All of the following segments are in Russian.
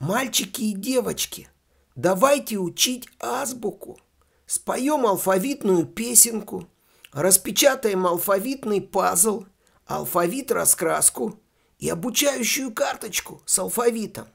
Мальчики и девочки, давайте учить азбуку. Споем алфавитную песенку, распечатаем алфавитный пазл, алфавит-раскраску и обучающую карточку с алфавитом.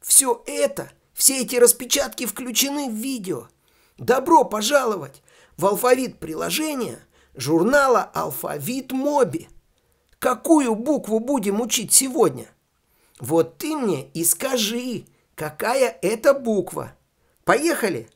Все это, все эти распечатки включены в видео. Добро пожаловать в алфавит приложения журнала «Алфавит Моби». Какую букву будем учить сегодня? Вот ты мне и скажи, какая это буква. Поехали!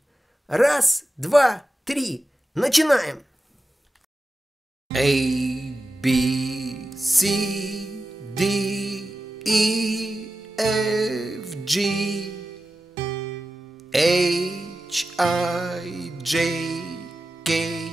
Раз, два, три. Начинаем! A, B, C, D, E, F, G, H, I, J, K,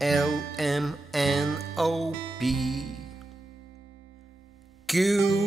L, M, N, O, P, Q,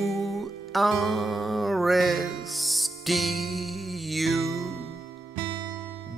R, S, T, U,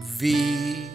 V,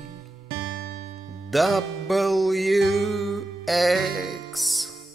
W, X,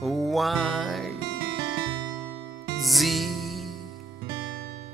Y, Z.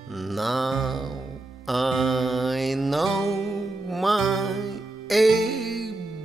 Now I know my ABCs.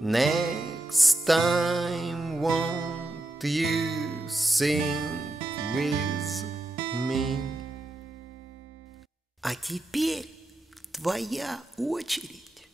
Next time, you sing with me? А теперь твоя очередь.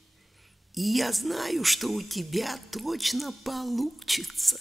И я знаю, что у тебя точно получится.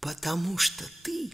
Потому что ты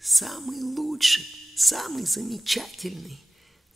самый лучший, самый замечательный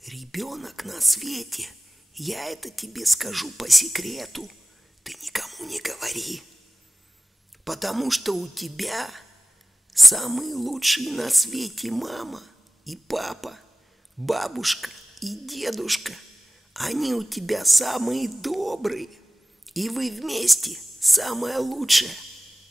ребенок на свете. Я это тебе скажу по секрету. Ты никому не говори. Потому что у тебя самые лучшие на свете мама и папа, бабушка и дедушка. Они у тебя самые добрые. И вы вместе самая лучшая,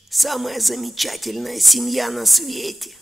самая замечательная семья на свете.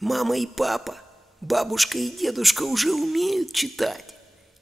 Мама и папа, бабушка и дедушка уже умеют читать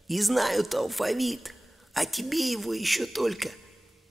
и знают алфавит, а тебе его еще только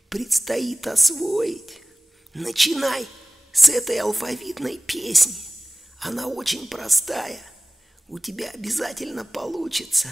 предстоит освоить. Начинай с этой алфавитной песни. Она очень простая. У тебя обязательно получится.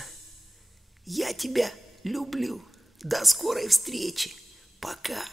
Я тебя люблю. До скорой встречи. Пока.